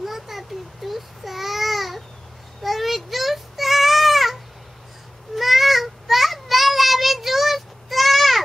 Non, t'as vu tout ça. T'as vu tout ça. Non, papa, t'as ça.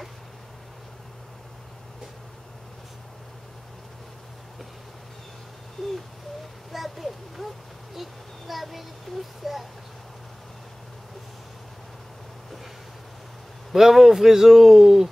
T'as vu tout ça. Bravo, Friso!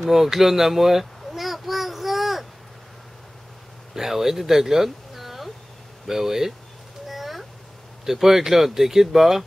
Mon clown à moi. Non, pas ça. Ah ouais, t'es un clown? Non, Ben oui. non. T'es pas un clown, t'es qui de bord?